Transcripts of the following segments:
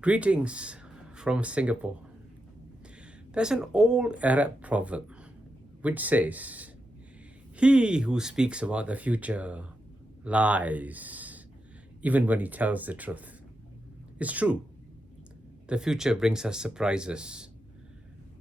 Greetings from Singapore. There's an old Arab proverb which says, He who speaks about the future lies, even when he tells the truth. It's true. The future brings us surprises.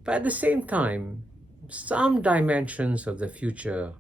But at the same time, some dimensions of the future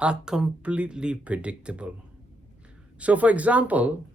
are completely predictable. So, for example,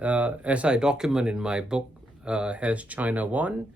uh, as I document in my book, uh, Has China Won,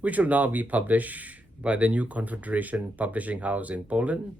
which will now be published by the new Confederation Publishing House in Poland,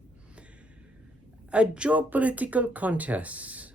a geopolitical contest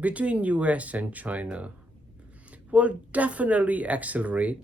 between US and China will definitely accelerate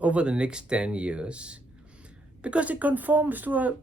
over the next 10 years because it conforms to a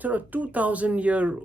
sort of 2000 year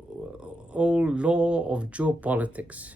old law of geopolitics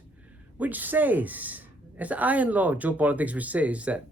which says as the iron law of geopolitics which says that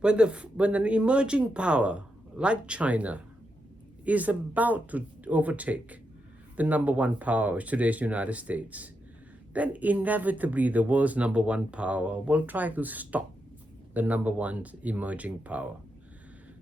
when the when an emerging power like China is about to overtake the number one power, today's United States, then inevitably the world's number one power will try to stop the number one emerging power.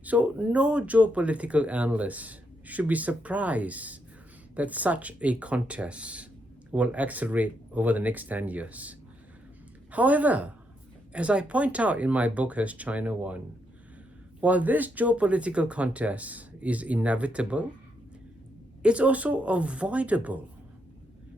So no geopolitical analyst should be surprised that such a contest will accelerate over the next 10 years. However, as I point out in my book Has China Won, while this geopolitical contest is inevitable, it's also avoidable.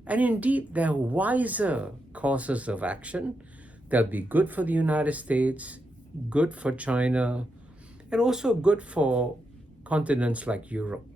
And indeed, there are wiser courses of action that'll be good for the United States, good for China, and also good for continents like Europe.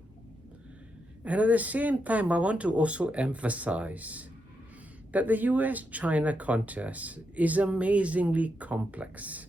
And at the same time, I want to also emphasize that the US China contest is amazingly complex.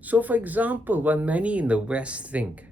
So, for example, when many in the West think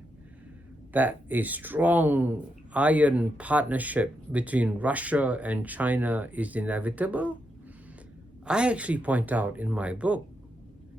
that a strong iron partnership between Russia and China is inevitable, I actually point out in my book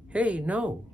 hey, no.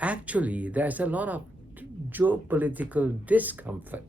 Actually, there's a lot of geopolitical discomfort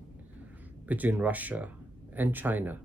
between Russia and China.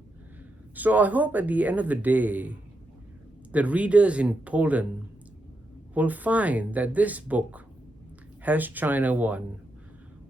So I hope at the end of the day, the readers in Poland will find that this book, Has China Won,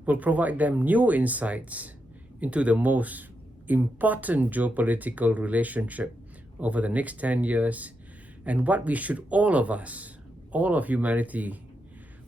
will provide them new insights into the most important geopolitical relationship over the next 10 years and what we should all of us, all of humanity,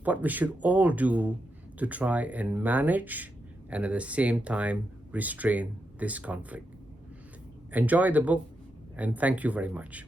what we should all do to try and manage and at the same time restrain this conflict. Enjoy the book and thank you very much.